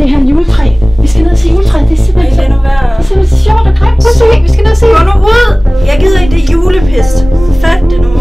det her juletræ. Vi skal ned og se juletræet. Det er Ej, simpelthen så, nu være. det er simpelthen så sjovt og grimt. Prøv at se, vi skal ned og se. Gå nu ud! Jeg gider ikke det julepist. Fat det nu.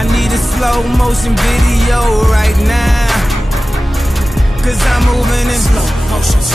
I need a slow motion video right now. Emotions.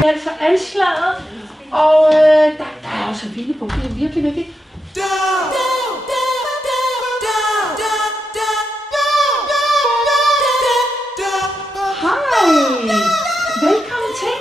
Det er anslaget. Og øh, der, der er også vilde på. Det er virkelig, virkelig. Hej. Velkommen til.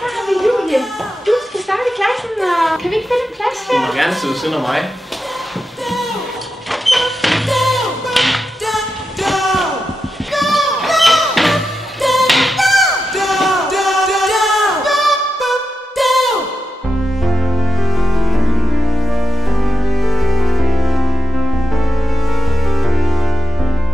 Her har vi Julie. Du skal starte i klassen, og kan vi ikke finde en plads Du må gerne sidde ved siden af mig.